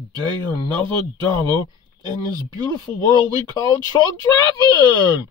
day, another dollar in this beautiful world we call truck driving.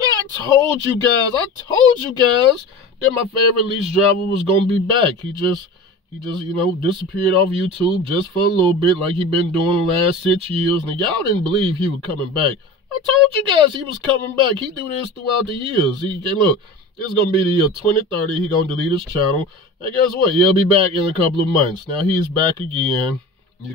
I told you guys, I told you guys that my favorite lease driver was gonna be back. He just he just, you know, disappeared off YouTube just for a little bit like he been doing the last six years. And y'all didn't believe he was coming back. I told you guys he was coming back. He do this throughout the years. He look, this is gonna be the year 2030. He gonna delete his channel. And guess what? He'll be back in a couple of months. Now he's back again. You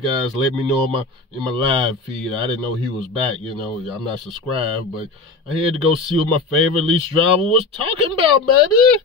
guys let me know in my in my live feed. I didn't know he was back. You know, I'm not subscribed, but I had to go see what my favorite lease driver was talking about, baby.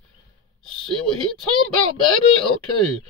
See what he talking about, baby. Okay.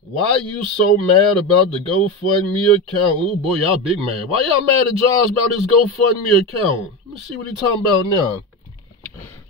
Why you so mad about the GoFundMe account? Oh boy, y'all big mad. Why y'all mad at Josh about his GoFundMe account? Let me see what he talking about now.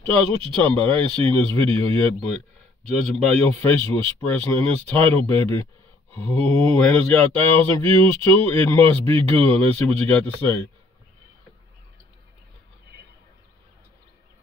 Josh, what you talking about? I ain't seen this video yet, but judging by your facial expression and this title, baby. Ooh, and it's got a thousand views too. It must be good. Let's see what you got to say.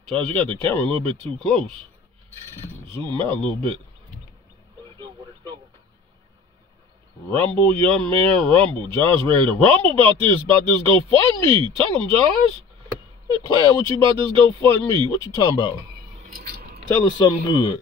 Charles, you got the camera a little bit too close. Zoom out a little bit. Rumble, young man, rumble. Josh ready to rumble about this, about this GoFundMe. Tell him, Josh. They playing with you about this GoFundMe. What you talking about? Tell us something good.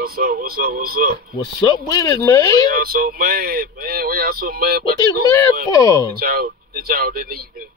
What's up? What's up? What's up? What's up with it, man? Why y'all so mad, man? Why y'all so mad? What they mad for? That y'all, that y'all didn't even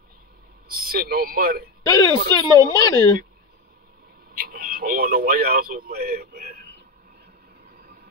sit no money. They didn't what sit no money. I want to know why y'all so mad, man.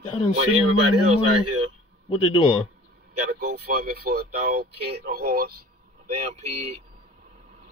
Y'all didn't when everybody no else money. out here what they doing? Got to go fund me for a dog, cat, a horse, a damn pig.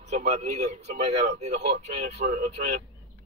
Somebody need a somebody got a need a heart transfer, a trans.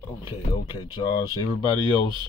Okay, okay, Josh. Everybody else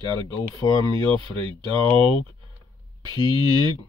got to go fund me up for their dog, pig,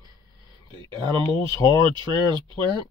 the animals, hard transplant.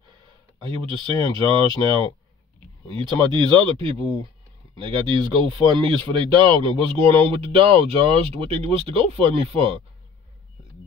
I hear what you're saying, Josh. Now, when you talking about these other people, they got these GoFundMe's for their dog. And what's going on with the dog, Josh? What they what's the GoFundMe for?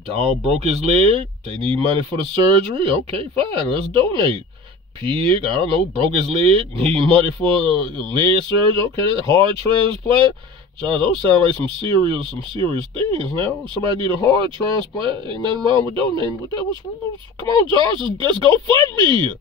Dog broke his leg. They need money for the surgery. Okay, fine. Let's donate. Pig, I don't know, broke his leg. Need money for uh, leg surgery. Okay, heart transplant. Josh, those sound like some serious, some serious things. Now, somebody need a heart transplant. Ain't nothing wrong with donating with that. What's, come on, Josh, let's, let's go fund me.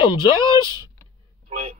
Him, Josh. Plant.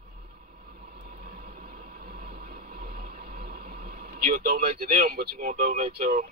You'll donate to them, but you're gonna donate to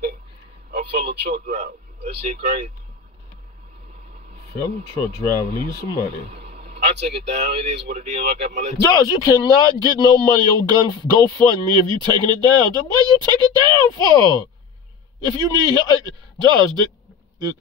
a fellow truck driver. That shit crazy. Fellow truck driver needs some money. Take it down. It is what it is. I got my. Josh, you cannot get no money on gun GoFundMe if you taking it down. What you take it down for? If you need, Josh,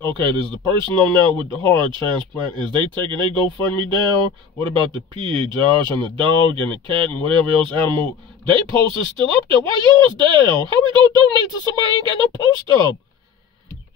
okay, there's the person on now with the heart transplant. Is they taking they GoFundMe down? What about the pig, Josh, and the dog and the cat and whatever else animal? They post is still up there. Why yours down? How we gonna donate to somebody ain't got no post up?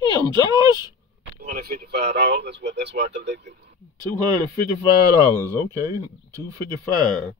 Damn, Josh. Two hundred fifty-five dollars. That's what. That's what I collected. Two hundred fifty-five dollars. Okay, two fifty-five.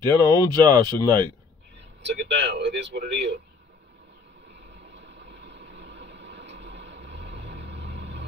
Dinner on Josh tonight. Took it down. It is what it is.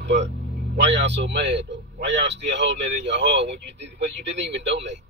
But why y'all so mad though? Why y'all still holding it in your heart when you did when you didn't even donate?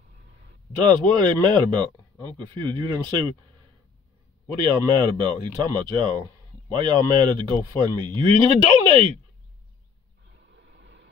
Josh, what are they mad about? I'm confused. You didn't say what are y'all mad about? He talking about y'all. Why y'all mad at the GoFundMe? You didn't even donate.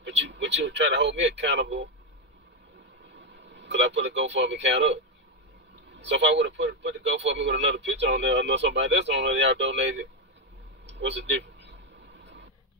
But you but you try to hold me accountable because I put a GoFundMe count up. So if I would have put put the GoFundMe with another picture on there, I know somebody else on there y'all donated. What's the difference?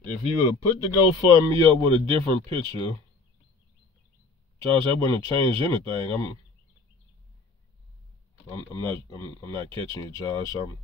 If you would have put the GoFundMe up with a different picture, Josh, that wouldn't have changed anything. I'm, I'm, I'm not, I'm, I'm not catching you, Josh. I'm.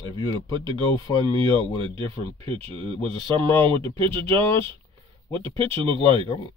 If you would have put the GoFundMe up with a different picture, was there something wrong with the picture, Josh? What the picture look like? I'm,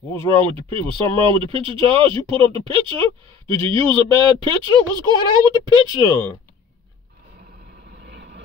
what was wrong with the picture? Was something wrong with the picture, Josh? You put up the picture? Did you use a bad picture? What's going on with the picture?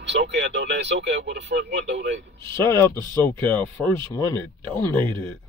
SoCal donated. SoCal was the first one donated. Shout out to SoCal, first one that donated.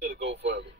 Did go for me.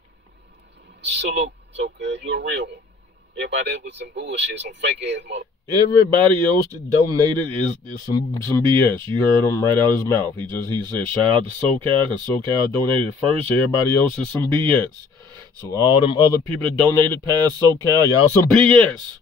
Salute, SoCal. You're a real one. Everybody else with some bullshit, some fake ass mother. Everybody else that donated is, is some some BS. You heard him right out his mouth. He just he said shout out to SoCal because SoCal donated first. Everybody else is some BS. So all them other people that donated past SoCal, y'all some BS.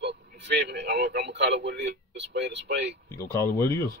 Fuck, you feel me? I'm, I'm gonna call it what it is. A spade a spade. You gonna call it what it is?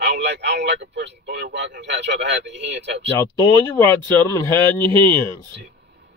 I don't like I don't like a person throwing a rock and try, try to hide their hand type. Y'all throwing your rocks at them and hiding your hands.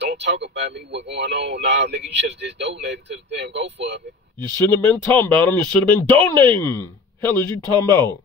Don't talk about me, what going on. Nah, nigga, you should have just donated to the damn GoFundMe. You shouldn't have been talking about him. You should have been donating. Hell is you talking about?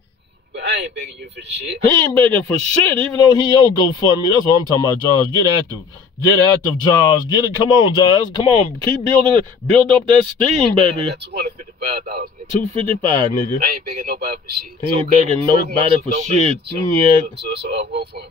But I ain't begging you for shit. He ain't begging for shit, even though he don't go me. That's what I'm talking about, Josh. Get active. Get active, Josh. Get it. Come on, Josh. Come on. Keep building it. Build up that steam, baby. got two hundred fifty five dollars, nigga. Two fifty five, nigga. I ain't begging nobody for shit. He ain't begging nobody for shit. To, Yeah. to, to, to uh,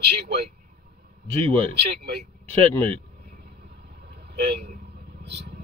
G-Way, G way. Checkmate, Checkmate. and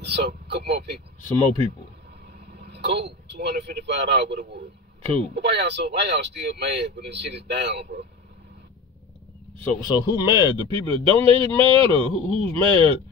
so couple more people. Some more people. Cool, two hundred fifty five dollars what it was. Cool. But why y'all so why y'all still mad when this shit is down, bro? So so who mad? The people that donated mad or who, who's mad?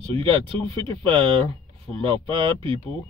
So you got 255 from about five people.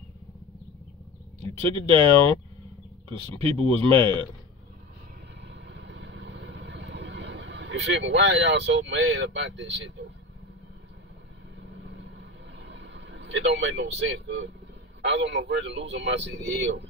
You took it down because some people was mad. You feel me? Why y'all so mad about this shit though? It don't make no sense, cuz. I was on the verge of losing my CDL.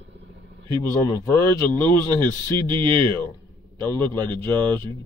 He was on the verge of losing his CDL. Don't look like it, Josh. You,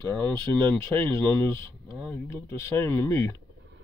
I don't see nothing changing on this. Uh, you look the same to me.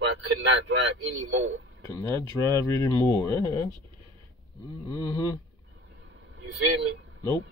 but I could not drive anymore. Cannot drive anymore. Yes. Mm-hmm. You feel me? Nope.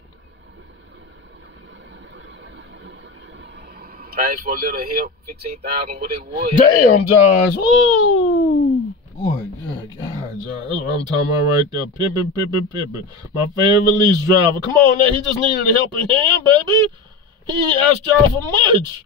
Asked for a little help, fifteen thousand, what it was. Damn, Josh. Woo! Boy, God, God, Josh. That's what I'm talking about right there. Pimping, pimping, pimping. My favorite lease driver. Come on, now. He just needed a helping hand, baby. He asked y'all for much.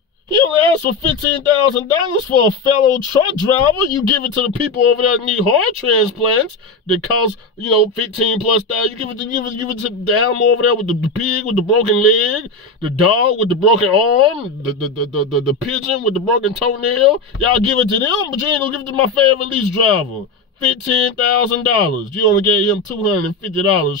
Only asked for $15,000 for a fellow truck driver. You give it to the people over there that need heart transplants that cost, you know, 15 plus thousand. You give it to give it, give it to the animal over there with the, the pig with the broken leg, the dog with the broken arm, the the, the, the, the, pigeon with the broken toenail. Y'all give it to them, but you ain't gonna give it to my favorite lease driver. $15,000. You only gave him $250.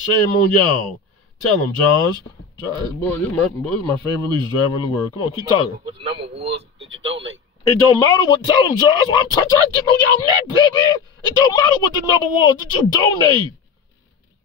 Shame on y'all. Tell him, Josh. Boy, this is my, boy, this is my favorite lease driver in the world. Come on, keep talking. What the number was, did you donate? It don't matter what. Tell them, Josh. I'm trying to get on y'all neck, baby. It don't matter what the number was. Did you donate?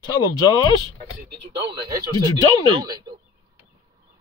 Tell them, Josh. I said, did you donate? Did you did donate? though?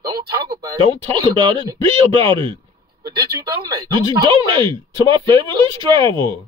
Don't talk about it. Don't talk about it. Be about it. But did you donate? Did you talk about it. donate to my favorite lease driver?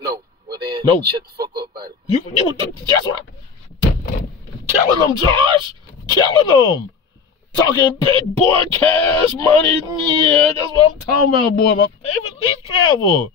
No. Well then, No. shut the fuck up about it. You, you, guess what? Killing them, Josh. Killing them. Talking big boy cash money. Yeah, that's what I'm talking about, boy. My favorite lease travel.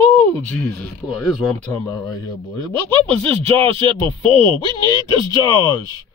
Oh, Jesus, boy. This is what I'm talking about right here, boy. What, what was this Josh at before? We need this Josh.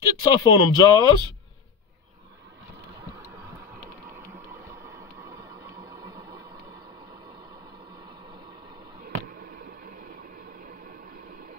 Get tough on him, Josh.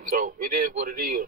So it is what it is.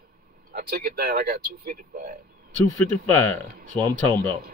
I took it down. I got two fifty five. 255. That's what I'm talking about.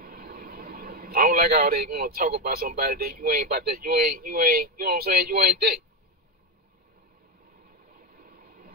I don't like how they want to talk about somebody that you ain't about that. You ain't. You ain't. You know what I'm saying? You ain't dick.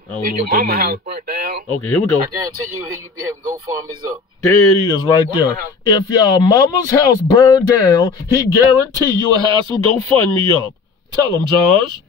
I don't If know your mama house burnt down, Okay, here we go. I guarantee you, you be having GoFundMe's up. There it is right there. If y'all mama's house burned down, he guarantee you will have some GoFundMe up. Tell him, Josh.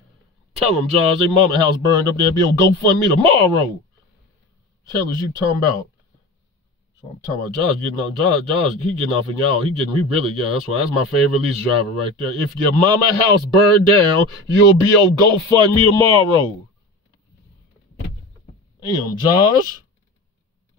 Tell him, Josh, they mama house burned up there. Be on GoFundMe tomorrow. Tell us you talking about. So I'm talking about Josh getting off. Josh, Josh, he getting off in y'all. He getting, he really, yeah, that's why. That's my favorite lease driver right there. If your mama house burned down, you'll be on GoFundMe tomorrow. Damn, Josh.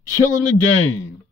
Killing the game.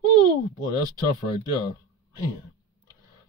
Whew, boy, that's tough right there. Man.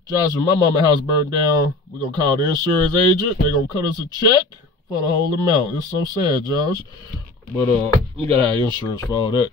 Josh, when my mama house burned down, we're gonna call the insurance agent. They're gonna cut us a check for the whole amount. It's so sad, Josh. But uh you gotta have insurance for all that.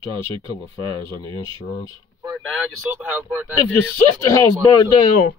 Josh, they cover fires on the insurance. Burnt down. Your sister house burnt down. If your sister house burned down,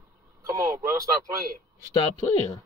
come on, bro. Stop playing. stop playing.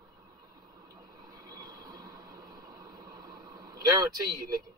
Guarantee you, nigga.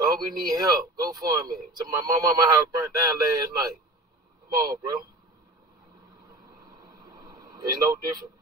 Oh, we need help. Go for me. So my my house burnt down last night. Come on, bro. It's no different.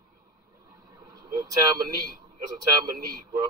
It's time of need. A time of need, bro.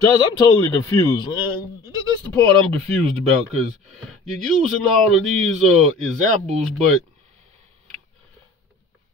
Josh, I'm totally confused. Man, this is the part I'm confused about because you're using all of these uh, examples, but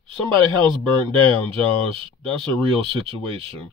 somebody house burnt down, Josh. That's a real situation.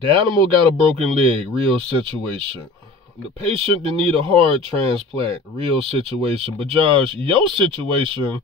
The animal got a broken leg, real situation. The patient that need a heart transplant, real situation. But Josh, your situation,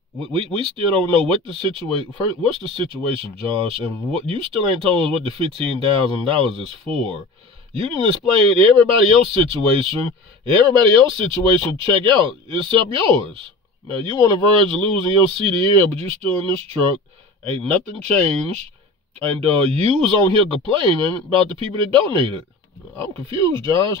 we we still don't know what the situation. What's the situation, Josh? And what you still ain't told us what the fifteen thousand dollars is for. You didn't explain everybody else's situation. Everybody else's situation check out except yours. Now you on the verge of losing your CDL, but you still in this truck. Ain't nothing changed. And uh, you was on here complaining about the people that donated. I'm confused, Josh.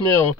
Now,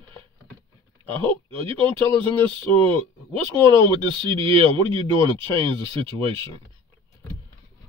I hope are you gonna tell us in this uh, what's going on with this CDL and what are you doing to change the situation?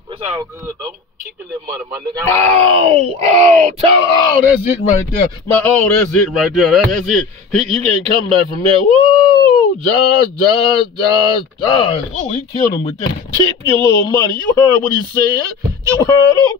It's all good though. Keeping that money, my nigga. Oh, oh, tell oh, that's it right there. My oh, that's it right there. That, that's it. He, you can't come back from there. Woo! Josh, Josh, Josh, Josh. Oh, he killed him with that. Keep your little money. You heard what he said. You heard him.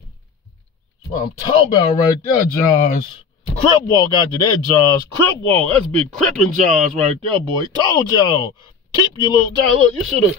That's what I'm talking about right there, Josh. Crip walk to that, Josh. Crip walk. That's big cripping Josh right there, boy. Told y'all. Keep your little, Josh, look, you should have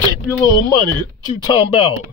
keep your little money. What you talking about?